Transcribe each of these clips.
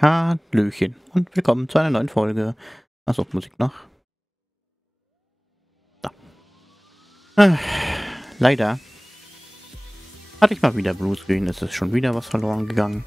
Hallöchen und willkommen zu einer neuen Folge. Achso, Musik noch. So. Äh, leider hatte ich mal wieder Bluescreen. Es ist schon wieder was verloren gegangen.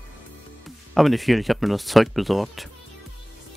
Aber nicht viel. Ich habe mir das Zeug besorgt,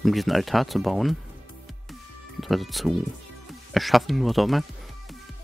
um diesen Altar zu bauen. Also zu erschaffen, auch immer.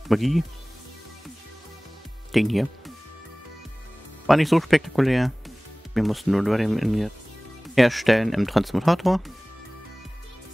Magie. Den hier. War nicht so spektakulär. Wir mussten nur über den herstellen im Transmutator.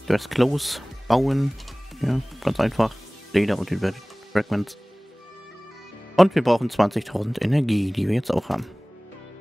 Das Close bauen. Ja, ganz einfach. Leder und Inverted Fragments. Und wir brauchen 20.000 Energie, die wir jetzt auch haben.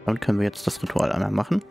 Damit können wir jetzt das Ritual einmal machen.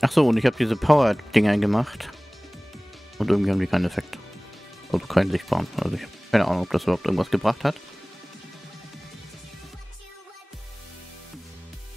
Ach so, und ich habe diese Power-Dinger gemacht. Und irgendwie haben die keinen Effekt. Also keinen sichtbaren. Also ich habe keine Ahnung, ob das überhaupt irgendwas gebracht hat.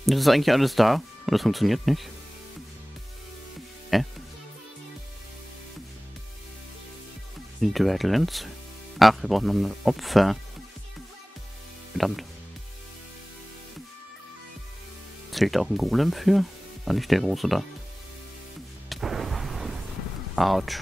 Das ist eigentlich alles da und das funktioniert nicht. Hä? Duetlens. Ach, wir brauchen noch ein Opfer. Verdammt. Zählt auch ein Golem für? War nicht der große da. Autsch.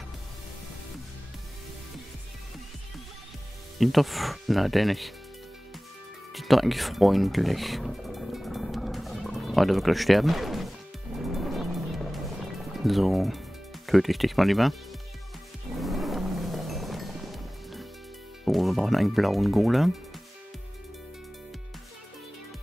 Doch... Na, der nicht. Die doch eigentlich freundlich. Beide wirklich sterben. So. Töte ich dich mal lieber. So, wir brauchen einen blauen Golem.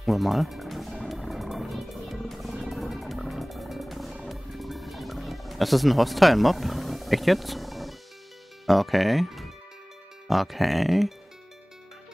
Wir mal. Das ist ein Hostile Mob. Echt jetzt? Okay. Okay.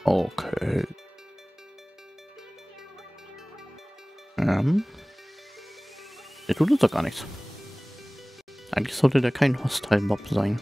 Okay. Ähm. Der tut uns doch gar nichts. Eigentlich sollte der kein Hostile-Mob sein.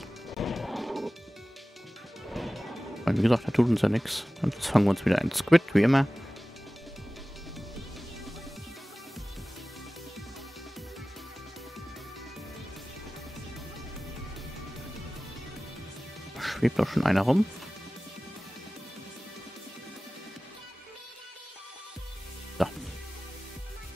Weil, wie gesagt, der tut uns ja nichts. Und jetzt fangen wir uns wieder ein Squid, wie immer. Schwebt doch schon einer rum.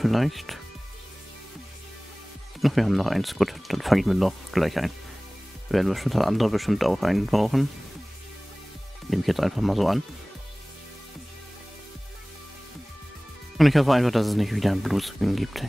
Vielleicht. Ach, wir haben noch eins. Gut, dann fange ich mit noch gleich ein. Werden bestimmt andere bestimmt auch einen brauchen. Nehme ich jetzt einfach mal so an. Und ich hoffe einfach, dass es nicht wieder ein Bluescreen gibt.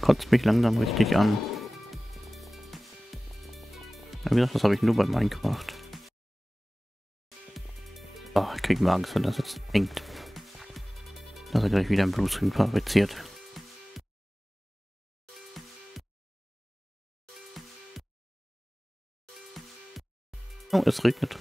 Kotzt mich langsam richtig an. Wie gesagt, das habe ich nur bei Minecraft. Oh, ich kriege Angst, wenn das jetzt hängt dass er gleich wieder ein Bluescreen fabriziert. Oh, es regnet.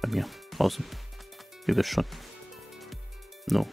Bei mir, draußen. Ihr wisst schon. No.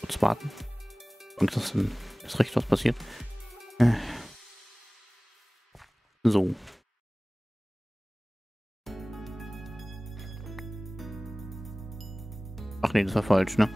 Kurz warten. Und das ist recht was passiert. Äh. So. Ach nee, das war falsch, ne?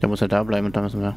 Der muss ja da bleiben und da müssen wir...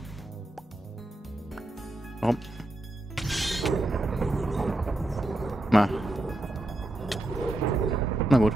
Warum? Na. Na gut.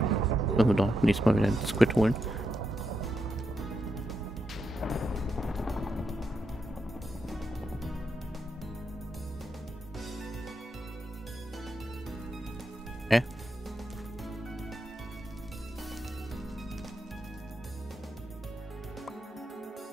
Müssen wir doch nächstes Mal wieder den Squid holen.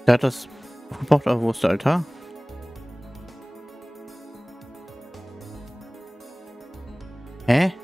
Der hat das aufgebaut, aber wo ist der Altar? Hä?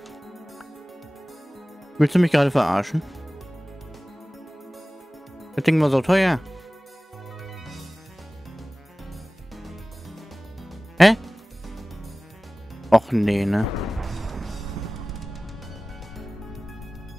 Willst du mich gerade verarschen? Das Ding war so teuer. Hä? Och nee, ne?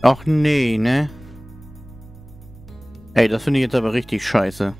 Och nee, ne? Ey, das finde ich jetzt aber richtig scheiße.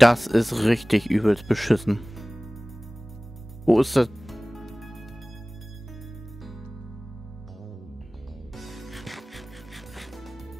Das ist richtig übelst beschissen. Wo ist das?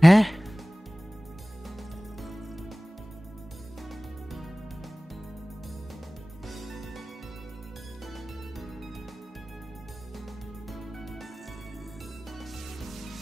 Hä?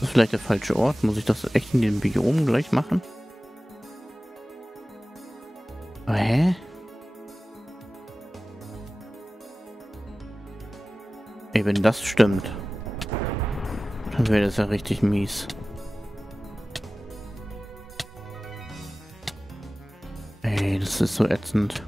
Das ist vielleicht der falsche Ort. Muss ich das echt in dem Biom gleich machen? Hä? Ey, wenn das stimmt, dann wäre das ja richtig mies. Ey, das ist so ätzend.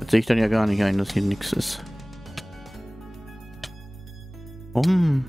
Das sehe ich dann ja gar nicht ein, dass hier nichts ist. Warum?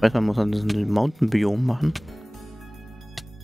Weiß man muss man das in den Mountain-Biom machen.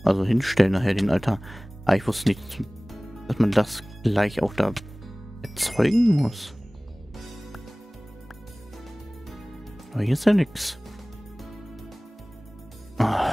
Also hinstellen nachher den Altar. Ah, ich wusste nicht, dass man das gleich auch da erzeugen muss. Aber hier ist ja nichts. Ah.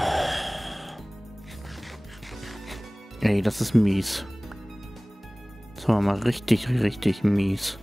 Ey, das ist mies. Das war mal richtig, richtig mies.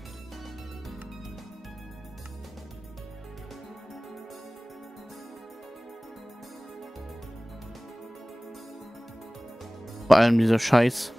Vor allem dieser Scheiß.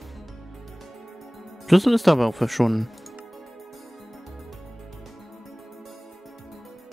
Schlüssel ist aber auch verschwunden.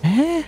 Hä?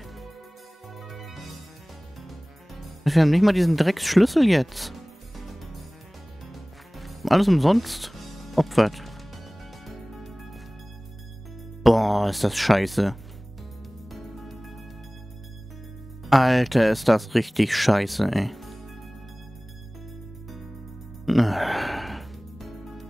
Wir haben nicht mal diesen Drecksschlüssel jetzt. Alles umsonst opfert. Boah, ist das scheiße. Alter, ist das richtig scheiße, ey.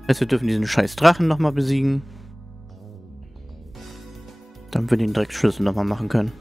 Heißt, wir dürfen diesen scheiß Drachen nochmal besiegen. Damit wir den Dreckschlüssel nochmal machen können.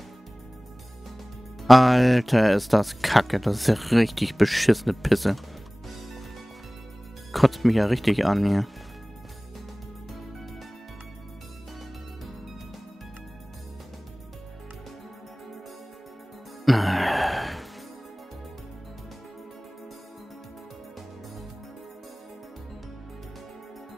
Alter, ist das kacke. Das ist ja richtig beschissene Pisse. Kotzt mich ja richtig an hier.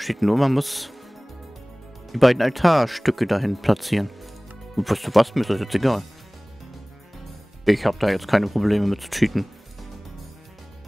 Steht nur, man muss die beiden Altarstücke dahin platzieren. Und weißt du was, mir ist das jetzt egal. Ich habe da jetzt keine Probleme mit zu cheaten.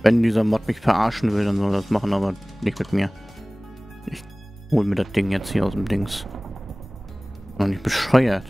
Wenn dieser Mod mich verarschen will, dann soll er das machen, aber nicht mit mir. Ich hole mir das Ding jetzt hier aus dem Dings. Und nicht bescheuert.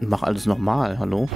mach alles nochmal, hallo?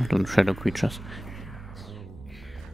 Ach, dann Shadow Creatures.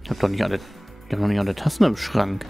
Ich hab doch nicht alle. Ich hab noch nicht alle Tassen im Schrank.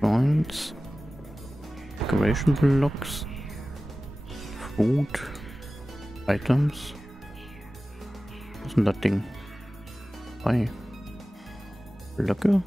Joints. Decoration Blocks. Food. Items. Was ist denn das Ding? Bei. Blöcke.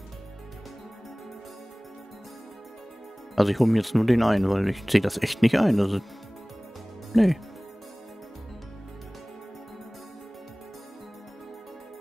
Also ich hole mir jetzt nur den ein, weil ich sehe das echt nicht ein. Also. Nee.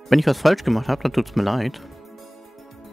Wenn ich was falsch gemacht habe, dann tut es mir leid.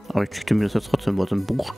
Aber ich mir das jetzt trotzdem, was im Buch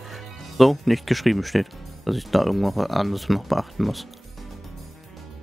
so nicht geschrieben steht. Dass ich da irgendwas anderes noch beachten muss.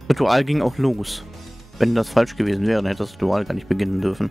Ritual ging auch los. Wenn das falsch gewesen wäre, dann hätte das Ritual gar nicht beginnen dürfen.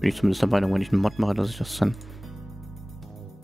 Bin ich zumindest der Meinung, wenn ich einen Mod mache, dass ich das dann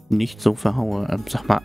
nicht so verhaue. Ähm, sag mal,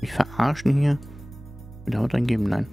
mich verarschen hier? Wieder Haut eingeben? Nein.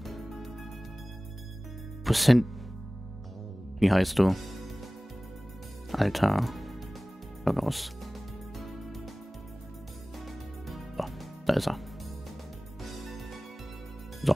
Prozent wie heißt du? Alter. Raus. So, da ist er. So.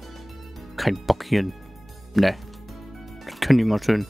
Kein Bock hier. Ne. Können die mal schön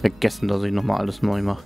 vergessen, dass ich nochmal alles neu mache.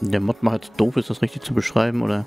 Der Mod macht jetzt doof, ist das richtig zu beschreiben oder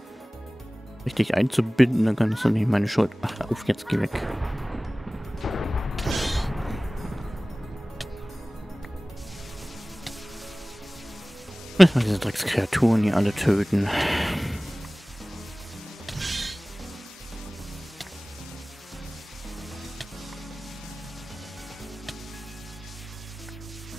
richtig einzubinden, dann kann das doch nicht meine Schuld. Ach, auf, jetzt geh weg. Müssen wir diese Dreckskreaturen hier alle töten.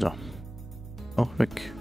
So. Auch weg.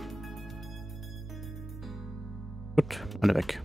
Gut, alle weg.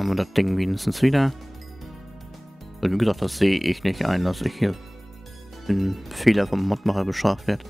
Haben wir das Ding wenigstens wieder. Und wie gesagt, das sehe ich nicht ein, dass ich hier den Fehler vom Modmacher bestraft werde.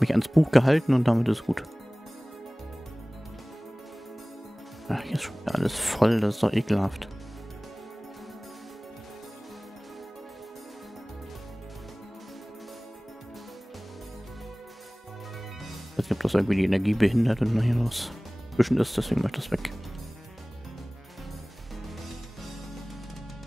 mich ans Buch gehalten und damit ist gut. Ach, hier ist schon alles voll, das ist doch ekelhaft. Ich weiß nicht, ob das irgendwie die Energie behindert und nachher was zwischen ist, deswegen mache ich das weg.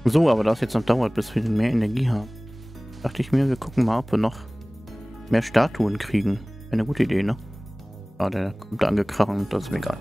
So, aber da es jetzt noch dauert, bis wir mehr Energie haben, dachte ich mir, wir gucken mal, ob wir noch mehr Statuen kriegen. Eine gute Idee, ne? Ah, der kommt da angekrachen, das ist mir egal.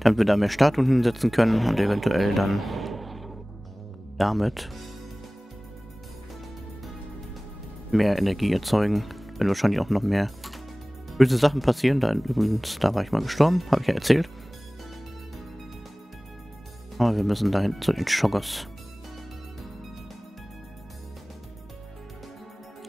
Damit wir da mehr Statuen hinsetzen können und eventuell dann damit mehr Energie erzeugen. Wenn wahrscheinlich auch noch mehr böse Sachen passieren. Da übrigens, da war ich mal gestorben, habe ich ja erzählt. Aber wir müssen dahin zu den Schoggers.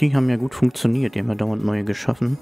Die haben ja gut funktioniert, die haben ja dauernd neue geschaffen.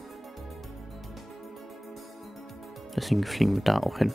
Deswegen fliegen wir da auch hin.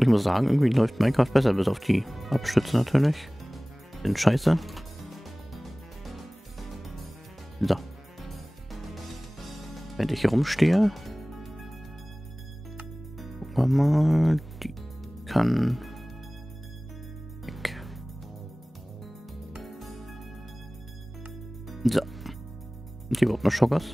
Ich muss sagen, irgendwie läuft Minecraft besser, bis auf die Abstütze natürlich. Sind scheiße. So. Wenn ich hier rumstehe. Gucken wir mal. Die kann weg. So. Sind hier überhaupt noch Schockers?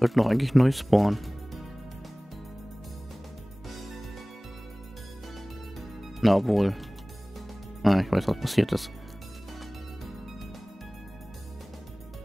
Sollten noch eigentlich neu spawnen. Na, obwohl. Ah, ich weiß, was passiert ist.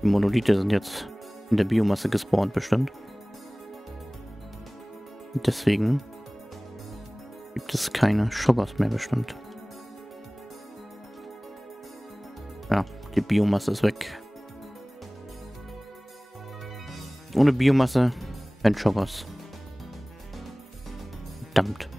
Die Monolithe sind jetzt in der Biomasse gespawnt, bestimmt. Deswegen gibt es keine Schoggers mehr, bestimmt. Ja, die Biomasse ist weg. Ohne Biomasse kein Schoggers. Verdammt.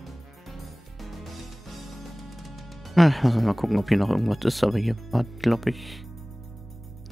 Also mal gucken, ob hier noch irgendwas ist. Aber hier war, glaube ich,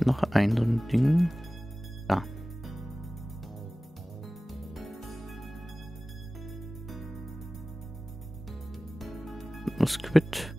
noch ein so ein Ding. Da. Squid.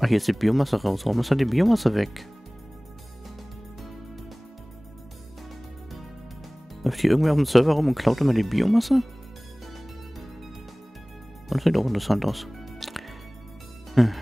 Ach, hier ist die Biomasse raus. Warum ist da die Biomasse weg? Läuft hier irgendwer auf dem Server rum und klaut immer die Biomasse? Das sieht auch interessant aus. Hm.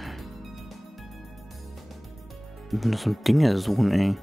Ich muss so Dinge suchen, ey.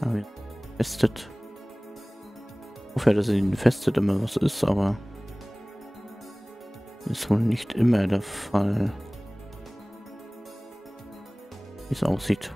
Aber festet. Ich hoffe, dass sie festet immer was ist, aber ist wohl nicht immer der Fall. Wie es aussieht.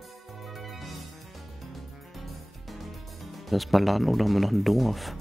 Das Balladen oder haben wir noch ein Dorf?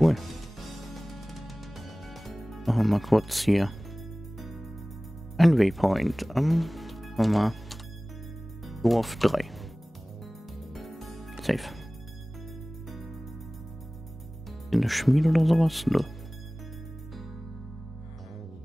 Cool. Machen wir mal kurz hier ein Waypoint. Ähm, machen wir mal Dorf 3. Safe. In der Schmiede oder sowas? Nö.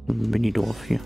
Ein Mini-Dorf hier.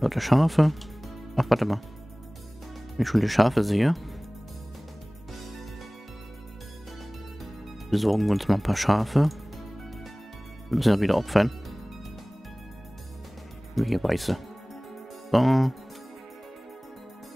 Leute, Schafe. Ach, warte mal. Wenn ich schon die Schafe sehe, besorgen wir uns mal ein paar Schafe. Wir müssen ja wieder opfern. Hier weiße. So.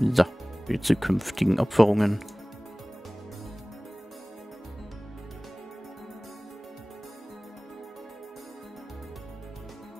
So. Die zukünftigen Opferungen.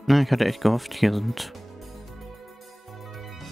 Na, ich hatte echt gehofft, hier sind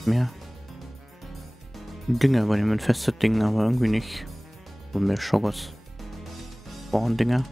mehr Dinger bei dem Infested Ding, aber irgendwie nicht. So mehr Schoggers. Born-Dinger.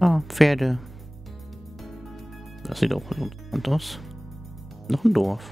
Ah, Pferde. Das sieht auch interessant aus. Noch ein Dorf.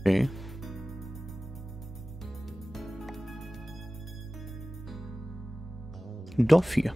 Okay. Dorf hier.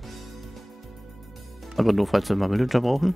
Aber nur falls wir mal Villager brauchen.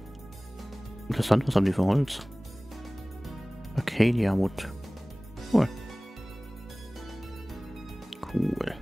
Interessant, was haben die für Holz? Arcadia Wood. Cool. Cool.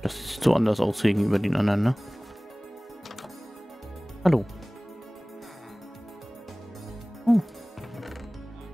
Das sieht so anders aus gegenüber den anderen, ne? Hallo. Oh.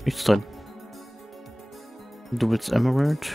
Nichts drin. Du willst Emerald?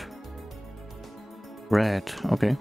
Red, okay.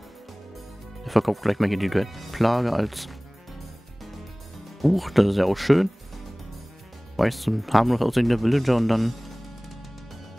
Ich verkaufe gleich mal hier die Plage als Buch, das ist ja auch schön. Weißt du, haben noch aussehender Villager und dann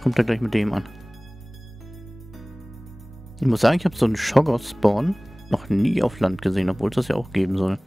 kommt er gleich mit dem an. Ich muss sagen, ich habe so einen Shoggoth-Spawn noch nie auf Land gesehen, obwohl es das ja auch geben soll.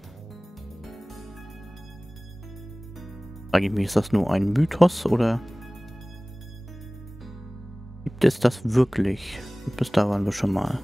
Frage ich mich, ist das nur ein Mythos oder gibt es das wirklich? Bis da waren wir schon mal.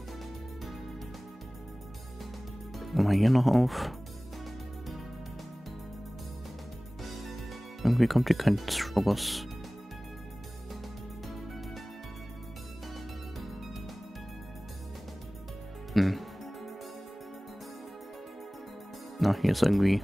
Mal hier noch auf. Irgendwie kommt hier kein Strogos. Hm. Na, hier ist irgendwie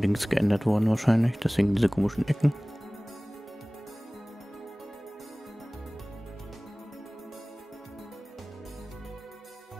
Dings geändert worden wahrscheinlich. Deswegen diese komischen Ecken.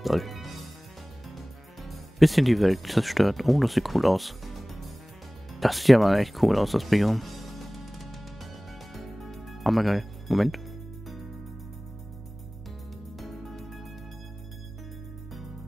Soll. Bisschen die Welt zerstört. Oh, das sieht cool aus. Das sieht ja mal echt cool aus, das Biom. Aber geil. Moment.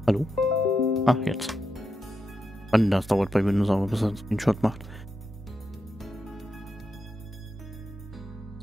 Hallo? Ach, jetzt. Wann das dauert bei Windows aber bis er einen Screenshot macht.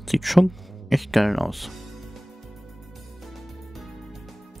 Sieht schon echt geil aus.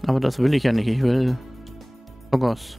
Aber das will ich ja nicht. Ich will Logos.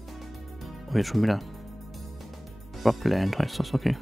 Oh, jetzt schon wieder. Rockland heißt das, okay.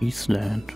Island.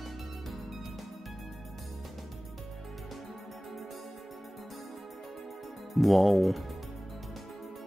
Wow.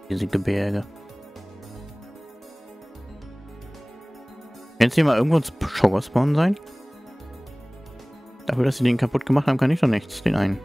Riesige Berge. Wenn hier mal irgendwo ein Shower Spawn sein? Dafür, dass sie den kaputt gemacht haben, kann ich doch nichts, den einen.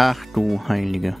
Ach du Heilige.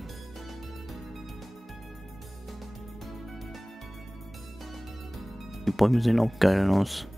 Die Bäume sehen auch geil aus.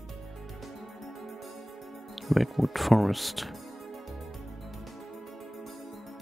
Redwood Forest.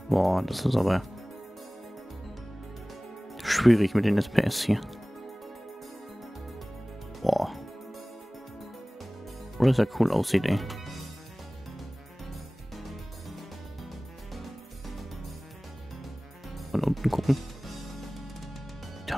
Boah, das ist aber schwierig mit den SPS hier. Boah. Oder ist ja cool aussieht, ey.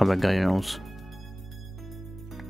Aber geil aus.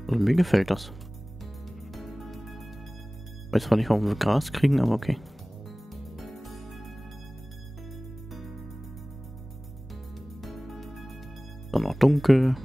Also mir gefällt das. Weiß zwar nicht, warum wir Gras kriegen, aber okay. Dann noch dunkel.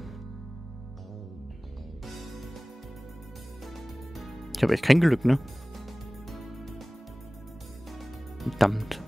Ich habe echt kein Glück, ne? Verdammt.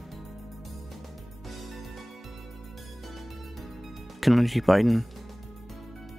Das können doch nicht die beiden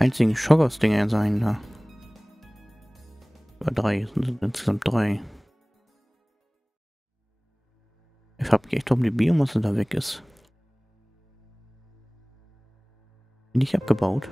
einzigen Schoggers-Dinger sein da. Oder drei, sind insgesamt drei. Ich mich echt, warum die Biomasse da weg ist. Nicht abgebaut.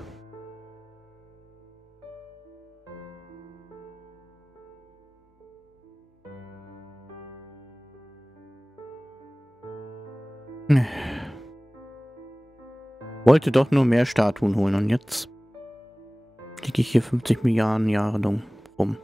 Wollte doch nur mehr Statuen holen und jetzt liege ich hier 50 Milliarden Jahre rum.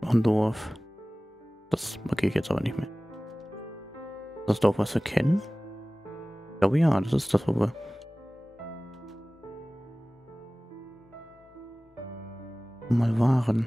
Ein Dorf. Das markiere ich jetzt aber nicht mehr. Das Dorf, was wir kennen. Ich glaube ja, das ist das, wo wir... mal waren.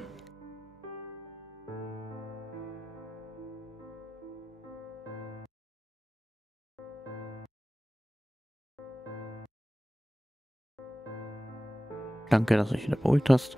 Danke, dass du dich wiederholt hast.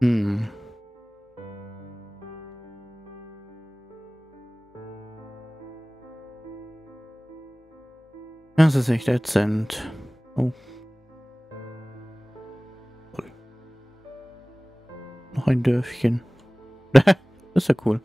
Hm. Das ist echt ätzend. Oh. Noch ein Dörfchen. ist ja cool.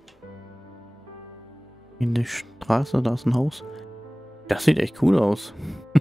In der Straße, da ist ein Haus. Das sieht echt cool aus.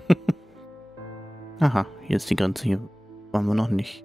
Aha, hier ist die Grenze. Hier waren wir noch nicht.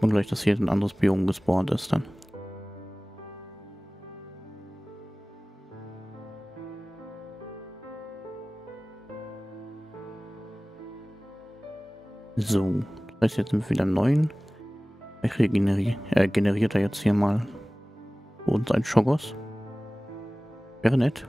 Und gleich, dass hier ein anderes Biom gespawnt ist dann. So, das heißt, jetzt sind wir wieder im neuen. Ich regeneriere, äh, generiert er jetzt hier mal uns ein Schogos. Wäre nett.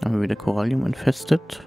Dann haben wir wieder Korallium infestet.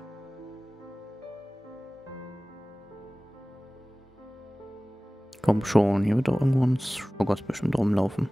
Komm schon, hier wird doch irgendwo ein Schogos bestimmt rumlaufen.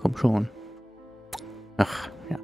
Komm schon. Ach, ja.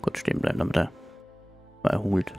Kurz stehen bleiben, damit er erholt.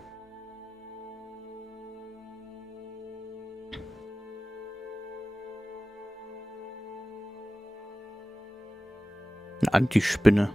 Eine Antispinne.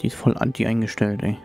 Die ist voll anti eingestellt, ey.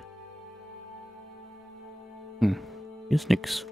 Hier ist nix.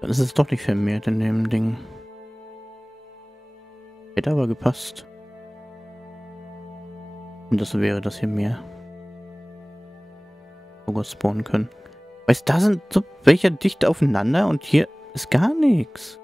Dann ist es doch nicht vermehrt in dem Ding. Hätte aber gepasst. Und das wäre das hier mehr. Sogar spawnen können. Weißt da sind so welche dicht aufeinander und hier ist gar nichts.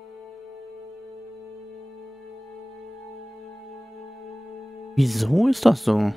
Wieso ist das so?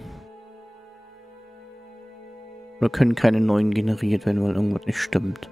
Oder können keine neuen generiert werden, weil irgendwas nicht stimmt?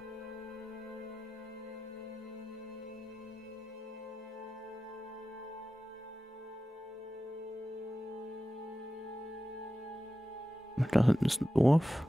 Da hinten ist ein Dorf.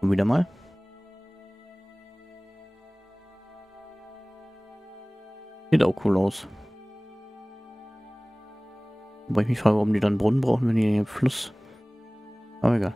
Und wieder mal. Sieht auch cool aus. Wobei ich mich frage, warum die dann Brunnen brauchen, wenn die im Fluss... Aber egal.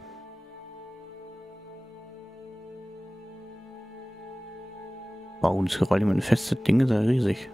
Wow, das Geraldium ein festes Ding ist ja riesig.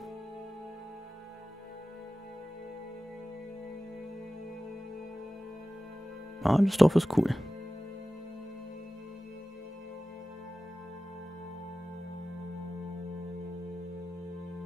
Ah, das Dorf ist cool.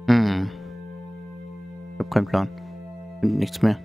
Hm. Ich habe keinen Plan. Nichts mehr.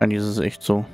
Eigentlich ist es echt so,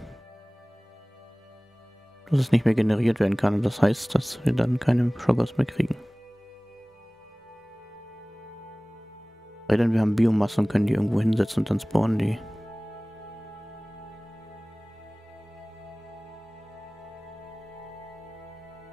dass es nicht mehr generiert werden kann. Und das heißt, dass wir dann keine Schockers mehr kriegen. Weil denn wir haben Biomasse und können die irgendwo hinsetzen und dann spawnen die.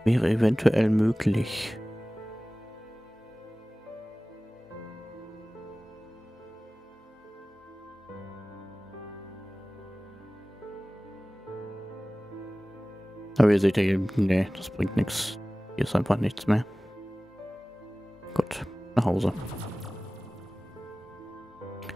Wäre eventuell möglich. Aber ihr seht ja hier, nee, das bringt nichts. Hier ist einfach nichts mehr. Gut, nach Hause.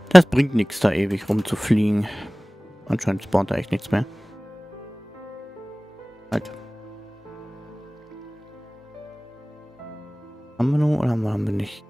Das bringt nichts, da ewig rumzufliegen. Anscheinend spawnt da echt nichts mehr. Halt. Haben wir nur oder haben wir nicht?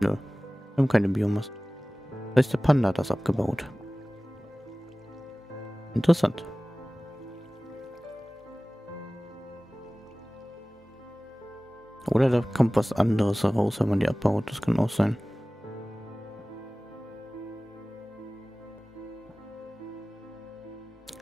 Nö. Wir haben keine Biomasse. Das heißt, der Panda hat das abgebaut. Interessant. Oder da kommt was anderes heraus, wenn man die abbaut. Das kann auch sein.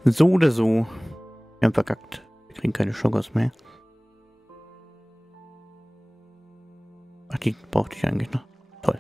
So oder so. Wir haben verkackt. Wir kriegen keine Schoggers mehr. Ach, die brauchte ich eigentlich noch. Toll.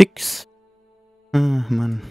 Dix. Ah, Mann.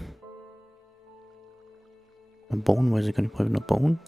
Bauen, gar nicht, brauche ich noch bauen?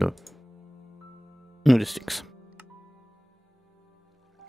Ja. Nur das Sticks.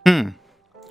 Hm.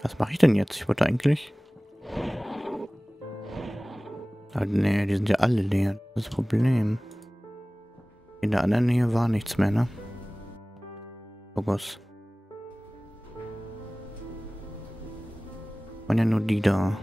Was mache ich denn jetzt? Ich wollte eigentlich... Ah, nee, die sind ja alle leer. Das das Problem. In der anderen Nähe war nichts mehr, ne? Logos. Waren ja nur die da.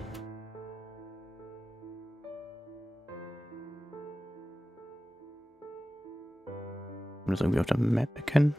Kann man das irgendwie auf der Map erkennen?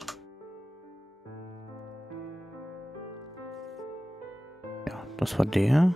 Das war der.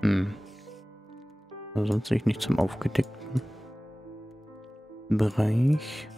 Hm. Also sonst sehe ich nicht zum aufgedeckten Bereich.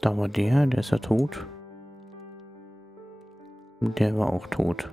Da war der, der ist ja tot. Der war auch tot.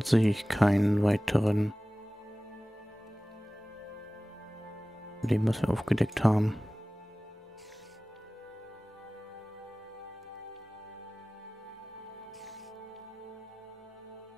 Sonst sehe ich keinen weiteren. Dem, was wir aufgedeckt haben.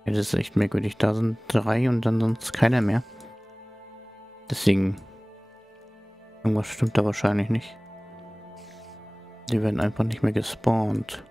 Ja, das ist echt merkwürdig. Da sind drei und dann sonst keiner mehr. Deswegen. Irgendwas stimmt da wahrscheinlich nicht. Die werden einfach nicht mehr gespawnt.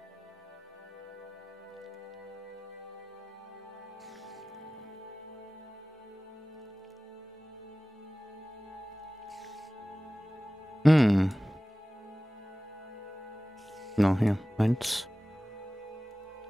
Eins.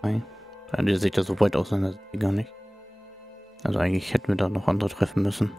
Zwei. Ja, der sieht ja so weit auseinander, gar nicht. Also eigentlich hätten wir da noch andere treffen müssen.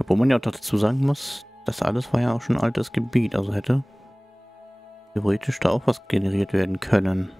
Obwohl man ja auch dazu sagen muss, das alles war ja auch schon altes Gebiet, also hätte theoretisch da auch was generiert werden können.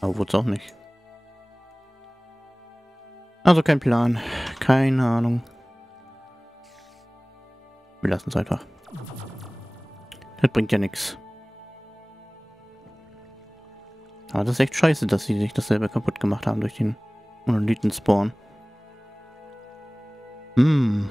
Aber wurde es auch nicht. Also kein Plan, keine Ahnung. Wir lassen es einfach. Das bringt ja nichts. Aber das ist echt scheiße, dass sie sich das selber kaputt gemacht haben durch den Monolithen-Spawn. Hm.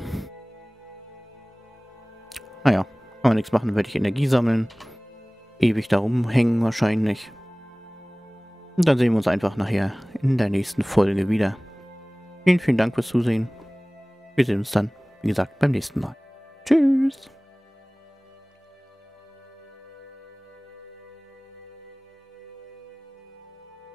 Naja, kann man nichts machen, werde ich Energie sammeln. Ewig da rumhängen wahrscheinlich. Und dann sehen wir uns einfach nachher in der nächsten Folge wieder. Vielen, vielen Dank fürs Zusehen. Wir sehen uns dann, wie gesagt, beim nächsten Mal. Tschüss.